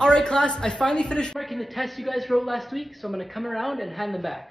Alright class, I finally finished marking the tests you guys wrote last week, so I'm gonna come around and hand them back.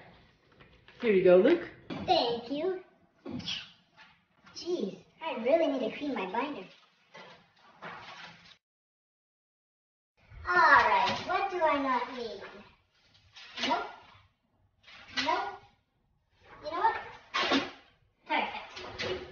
Here you go, Luke. Thank you. Jeez, I really need to clean my binder. Alright, what do I not need? Nope. Nope. You know what? Perfect.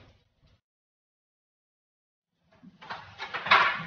Ah,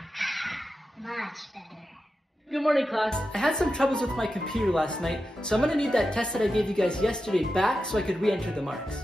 much better. Good morning class. I had some troubles with my computer last night, so I'm gonna need that test that I gave you guys yesterday back so I could re-enter the marks.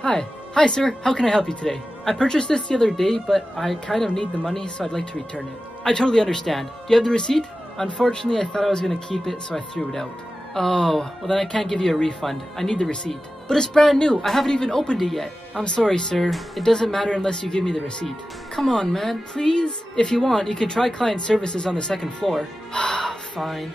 Hi. Hi, sir. How can I help you today? I purchased this the other day, but I kind of need the money, so I'd like to return it. I totally understand. Do you have the receipt? Unfortunately, I thought I was to keep it, so I threw it out. Oh, well then I can't give you a refund. I need the receipt. But it's brand new. I haven't even opened it yet. I'm sorry, sir. It doesn't matter unless you give me the receipt. Come on, man. Please? If you want, you can try client services on the second floor. Fine.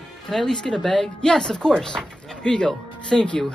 Can I at least get a bag? Yes, of course. Here you go. Thank you.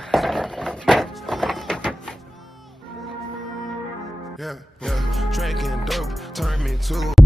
Yeah, yeah. Drinking dope turned me to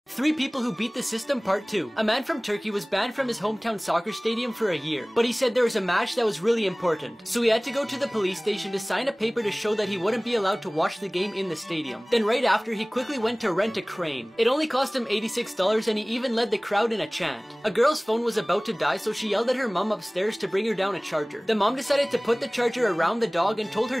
Three People Who Beat the System Part 2. A man from Turkey was banned from his hometown soccer stadium for a year, but he said there was a match that was really important. So he had to go to the police station to sign a paper to show that he wouldn't be allowed to watch the game in the stadium. Then right after, he quickly went to rent a crane. It only cost him $86 and he even led the crowd in a chant. A girl's phone was about to die, so she yelled at her mom upstairs to bring her down a charger. The mom decided to put the charger around the dog and told her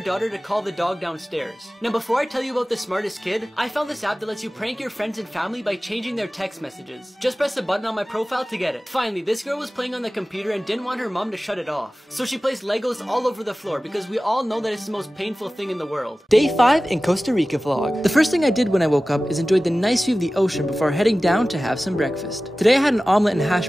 daughter to call the dog downstairs. Now before I tell you about the smartest kid, I found this app that lets you prank your friends and family by changing their text messages. Just press a button on my profile to get it. Finally, this girl was playing on the computer and didn't want her mom to shut it off. So she placed Legos all over the floor because we all know that it's the most painful thing in the world. Day 5 in Costa Rica vlog. The first thing I did when I woke up is enjoyed the nice view of the ocean before heading down to have some breakfast. Today I had an omelet and hash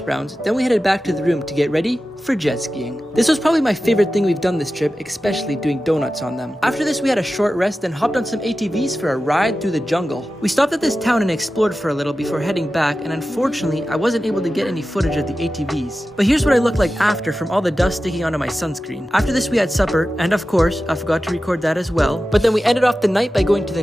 browns, then we headed back to the room to get ready for jet skiing. This was probably my favorite thing we've done this trip, especially doing donuts on them. After this we had a short rest and hopped on some ATVs for a ride through the jungle. We stopped at this town and explored for a little before heading back and unfortunately I wasn't able to get any footage of the ATVs. But here's what I looked like after from all the dust sticking onto my sunscreen. After this we had supper and of course I forgot to record that as well. But then we ended off the night by going to the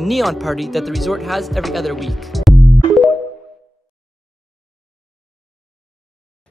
neon party that the resort has every other week.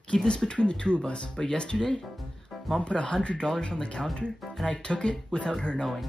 Keep this between the two of us, but yesterday, mom put a hundred dollars on the counter and I took it without her knowing.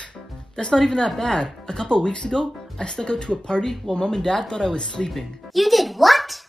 That's not even that bad. A couple of weeks ago, I snuck out to a party while mom and dad thought I was sleeping. You did what?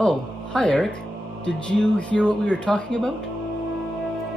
Oh, hi Eric. Did you hear what we were talking about?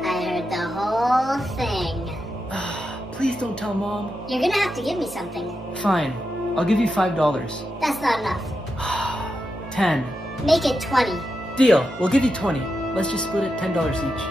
I heard the whole thing. Please don't tell mom. You're gonna have to give me something. Fine, I'll give you five dollars. That's not enough. Ten. Make it 20. Deal, we'll give you twenty. Let's just split it ten dollars each.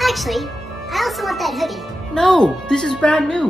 Actually, I also want that hoodie. No, this is brand new.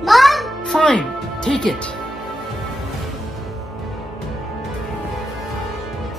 Mom! Fine, take it.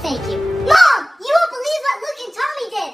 Thank you. Mom! You won't believe what Luke and Tommy did!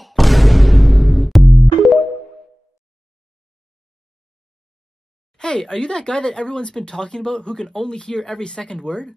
Hey, are you that guy that everyone's been talking about who can only hear every second word?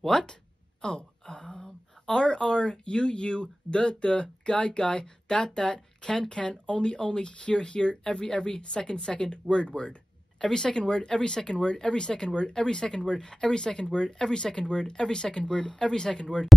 What? Oh, um, R R U U the the guy guy that that can can only only hear hear every every second second word word. Every second word, every second word, every second word, every second word, every second word, every second word, every second word, every second word.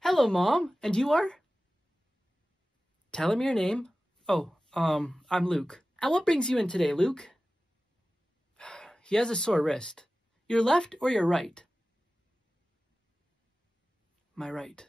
Hello, Mom. And you are? Tell him your name. Oh, um, I'm Luke. And what brings you in today, Luke? He has a sore wrist. Your left or your right? My right.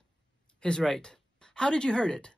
His right. How did you hurt it?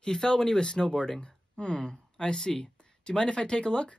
He fell when he was snowboarding. Hmm, I see. Do you mind if I take a look?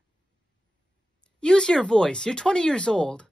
Use your voice. You're 20 years old.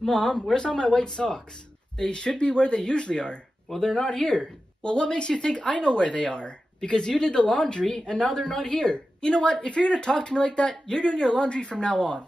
Mom, where's all my white socks? They should be where they usually are. Well, they're not here. Well, what makes you think I know where they are? Because you did the laundry and now they're not here. You know what? If you're gonna talk to me like that, you're doing your laundry from now on.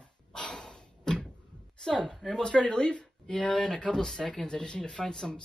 Son, are you almost ready to leave? Yeah, in a couple seconds. I just need to find some.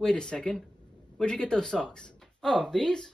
Wait a second. Where'd you get those socks? Oh, these?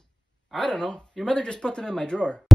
I don't know. Your mother just put them in my drawer.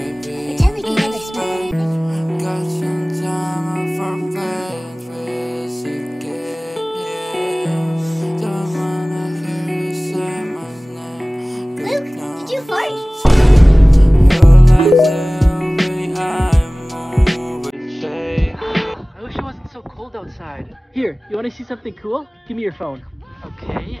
Here, you want to see something cool? Give me your phone. Okay.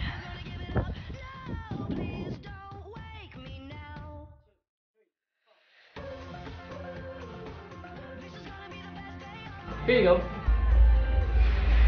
Here you go.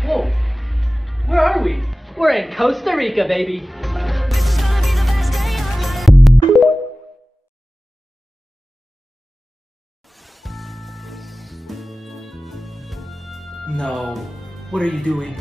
Whoa! Where are we? We're in Costa Rica, baby. No. What are you doing?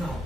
No.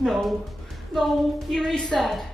No. No. Erase that.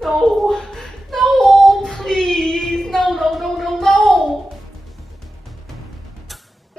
No. No. Please. No, no, no, no, no.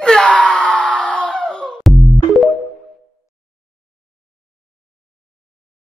No!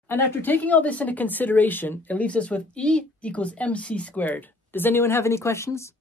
And after taking all this into consideration, it leaves us with E equals mc squared. Does anyone have any questions?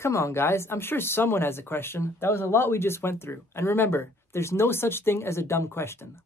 Come on, guys. I'm sure someone has a question. That was a lot we just went through. And remember, there's no such thing as a dumb question.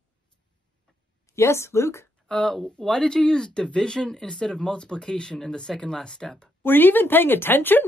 Yes, Luke? Uh, why did you use division instead of multiplication in the second last step? Were you even paying attention?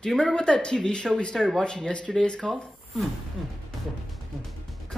Do you remember what that TV show we started watching yesterday is called? Hmm,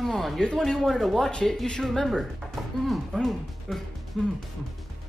Come on, you're the one who wanted to watch it. You should remember. Mm.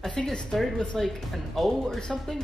I think it started with like an O or something.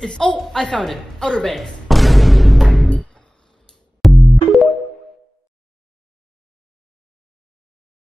It's oh, I found it. Outer Banks.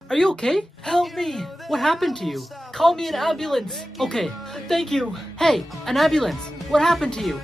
Are you okay? Help me! What happened to you? Call me an ambulance. Okay, thank you. Hey, an ambulance. What happened to you?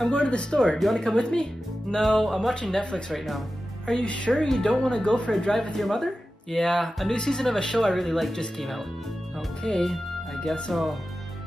I'm going to the store. Do you want to come with me? No, I'm watching Netflix right now. Are you sure you don't want to go for a drive with your mother? Yeah, a new season of a show I really like just came out. Okay, I guess I'll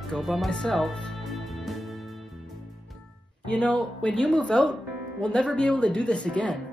go by myself. You know, when you move out, we'll never be able to do this again.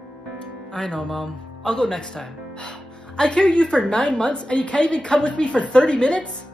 I know, Mom. I'll go next time. I carried you for nine months and you can't even come with me for 30 minutes?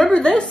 Remember this?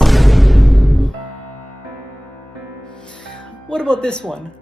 What about this one?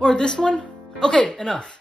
Or this one? Okay, enough.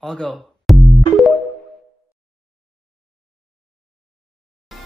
I'll go.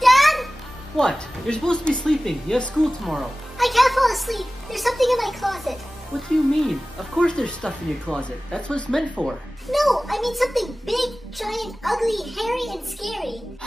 Dad? What? You're supposed to be sleeping. You have school tomorrow. I can't fall asleep. There's something in my closet. What do you mean? Of course there's stuff in your closet. That's what it's meant for. No, I mean something big, giant, ugly, hairy, and scary.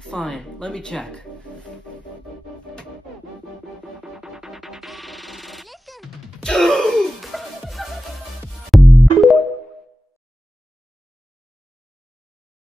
Fine, let me check.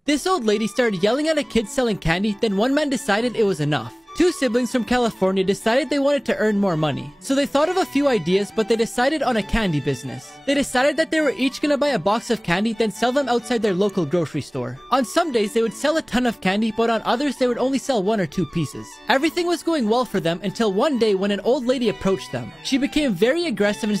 This old lady started yelling at a kid selling candy, then one man decided it was enough. Two siblings from California decided they wanted to earn more money. So they thought of a few ideas, but they decided on a candy business. They decided that they were each gonna buy a box of candy, then sell them outside their local grocery store. On some days, they would sell a ton of candy, but on others, they would only sell one or two pieces. Everything was going well for them until one day when an old lady approached them. She became very aggressive and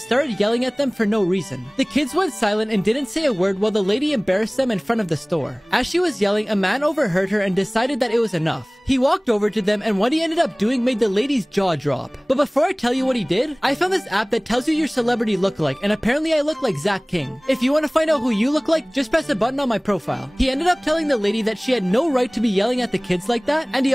started yelling at them for no reason. The kids went silent and didn't say a word while the lady embarrassed them in front of the store. As she was yelling, a man overheard her and decided that it was enough. He walked over to them and what he ended up doing made the lady's jaw drop. But before I tell you what he did, I found this app that tells you your celebrity lookalike and apparently I look like Zach King. If you want to find out who you look like, just press a button on my profile. He ended up telling the lady that she had no right to be yelling at the kids like that and he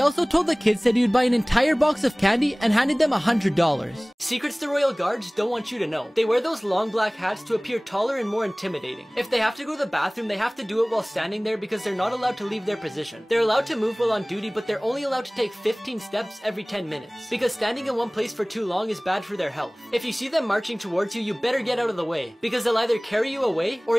also told the kids that he would buy an entire box of candy and handed them a hundred dollars. Secrets the royal guards don't want you to know. They wear those long black hats to appear taller and more intimidating. If they have to go to the bathroom, they have to do it while standing there because they're not allowed to leave their position. They're allowed to move while on duty, but they're only allowed to take 15 steps every 10 minutes. Because standing in one place for too long is bad for their health. If you see them marching towards you, you better get out of the way. Because they'll either carry you away or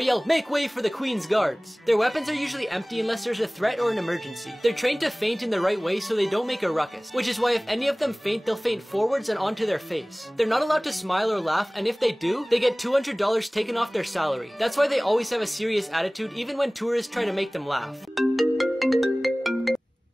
yell, make way for the queen's guards. Their weapons are usually empty unless there's a threat or an emergency. They're trained to faint in the right way so they don't make a ruckus. Which is why if any of them faint, they'll faint forwards and onto their face. They're not allowed to smile or laugh, and if they do, they get $200 taken off their salary. That's why they always have a serious attitude even when tourists try to make them laugh.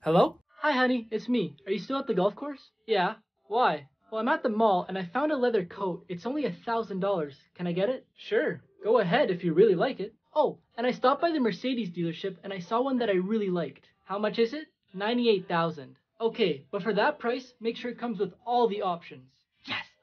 Hello? Hi honey, it's me. Are you still at the golf course? Yeah. Why? Well, I'm at the mall and I found a leather coat. It's only a thousand dollars. Can I get it? Sure. Go ahead if you really like it. Oh, and I stopped by the Mercedes dealership and I saw one that I really liked. How much is it? 98,000. Okay, but for that price, make sure it comes with all the options.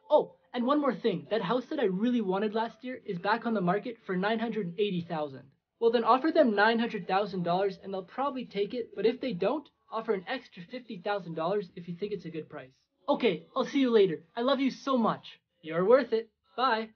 Oh, and one more thing. That house that I really wanted last year is back on the market for 980,000. Well, then offer them $900,000 and they'll probably take it, but if they don't, offer an extra $50,000 if you think it's a good price. Okay, I'll see you later. I love you so much. You're worth it. Bye.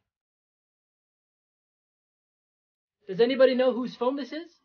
Does anybody know whose phone this is?